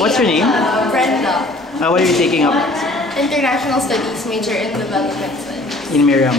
What's your name? Brenda. Uh, what are you taking up International Studies major in Development Studies. in Miriam?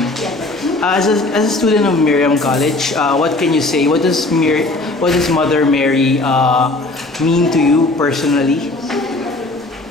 Uh, as, a, as a student of Miriam College, uh, what can you say? What does Mir- what does Mother Mary uh, mean to you personally?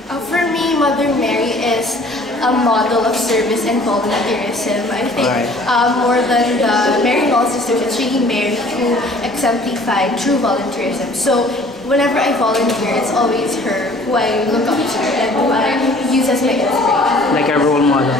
Uh, for me, Mother Mary is a model of service and volunteerism. I think Alright. uh, more than the Maryknoll sisters, it's really Mary who exemplified true volunteerism. So whenever I volunteer, it's always her who I look up to and who I use as my inspiration. Like a role model.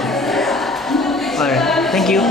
Alright, thank you.